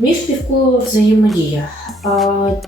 Міжпівкова взаємодія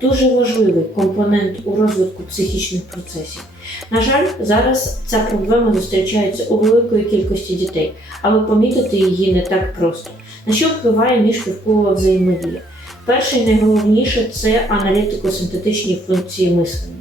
дуже важливий компонент у розвитку психічних процесів. На жаль, зараз ця проблема зустрічається у великої кількості дітей, але помітити її не так просто. На що впливає міжпівкова взаємодія? Перше і найголовніше це аналітико-синтетичні функції мислення.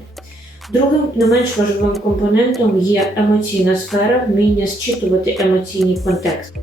Другим не менш важливим компонентом є емоційна сфера, вміння зчитувати емоційний контекст.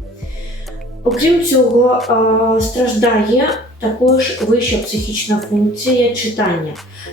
Окрім цього, страждає також вища психічна функція читання.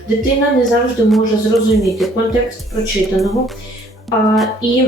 Дитина не завжди може зрозуміти контекст прочитаного і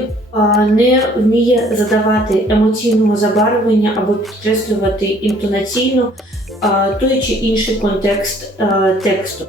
не вміє задавати емоційного забарвлення або підкреслювати інтонаційно той чи інший контекст тексту.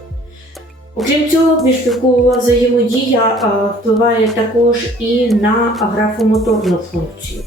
Окрім цього, міжпілкова взаємодія впливає також і на графомоторну функцію.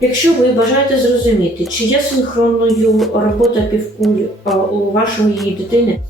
Якщо ви бажаєте зрозуміти, чи є синхронною робота півкуль у вашої дитини,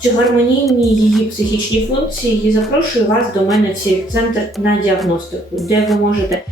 чи гармонійні її психічні функції, я запрошую вас до мене в цей центр на діагностику, де ви можете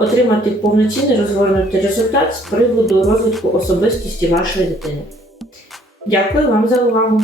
отримати повноцінний розгорнутий результат з приводу розвитку особистості вашої дитини. Дякую вам за увагу!